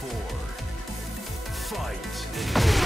four. Fight!